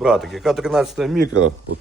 Братики, К-13 мікро. От,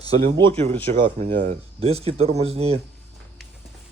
Салінблоки в речагах міняють, диски тормозні,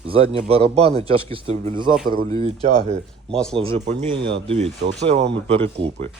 задні барабани, тяжкі стабілізатори, рульові тяги, масло вже поміняно. Дивіться, оце вам і перекупи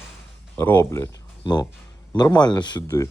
роблять. Ну, нормально сюди.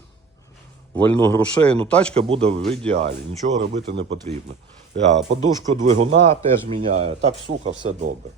Вольну грошей, ну тачка буде в ідеалі, нічого робити не потрібно. Я подушку двигуна теж міняю, так сухо, все добре.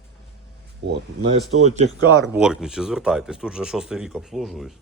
От. На СТО Техкар, Бортничі, звертайтесь, тут вже шостий рік обслужуюсь.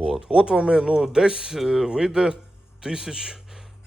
От. От вам ну, десь е, вийде тисяч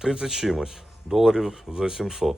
30 чимось доларів за 700.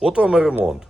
От вам і ремонт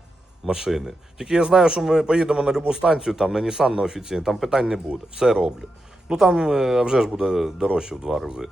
машини. Тільки я знаю, що ми поїдемо на любу станцію, там, на Nissan на офіційний, там питань не буде. Все роблю. Ну там е, вже ж буде дорожче в два рази.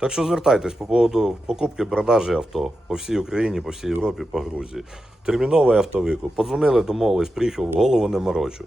Так що звертайтесь по поводу покупки, продажі авто по всій Україні, по всій Європі, по Грузії. Терміновий автовикуп. Подзвонили, домовились, приїхав, голову не морочу.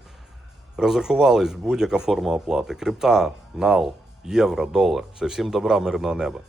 Розрахувались будь-яка форма оплати. Крипта, нал, євро, долар. Це всім добра, мирного неба.